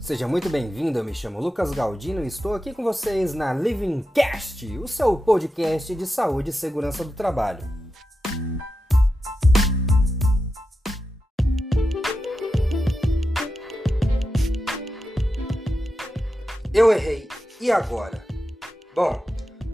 Seja muito bem-vindo, eu me chamo Lucas Galdino e estou aqui com vocês na Living Cast, o seu podcast de saúde e segurança do trabalho. Eu errei, e agora? Bom,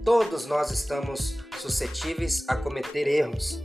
todos nós estamos suscetíveis a cometer erros.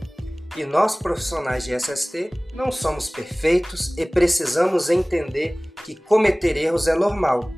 E nós, profissionais de SST, não somos perfeitos e precisamos entender que cometer erros é normal.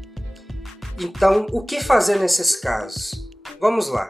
Então, o que fazer nesses casos? Vamos lá.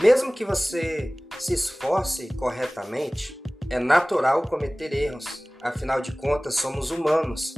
Mesmo que você se esforce corretamente, é natural cometer erros, afinal de contas, somos humanos.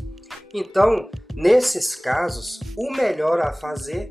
Então, nesses casos, o melhor a fazer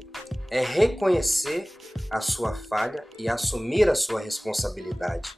é reconhecer a sua falha e assumir a sua responsabilidade.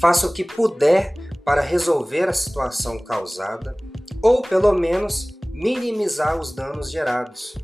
Faça o que puder para resolver a situação causada ou, pelo menos, minimizar os danos gerados.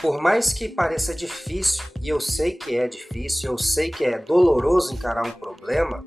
Por mais que pareça difícil, e eu sei que é difícil, eu sei que é doloroso encarar um problema,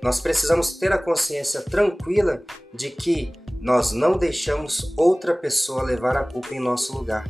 nós precisamos ter a consciência tranquila de que nós não deixamos outra pessoa levar a culpa em nosso lugar.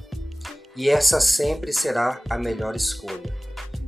E essa sempre será a melhor escolha.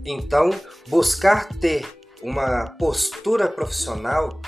Então, buscar ter uma postura profissional,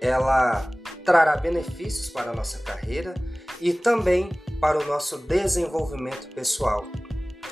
ela trará benefícios para a nossa carreira e também para o nosso desenvolvimento pessoal.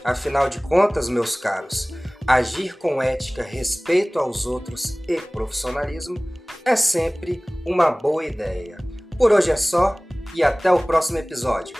Afinal de contas, meus caros, agir com ética, respeito aos outros e profissionalismo é sempre uma boa ideia. Por hoje é só e até o próximo episódio.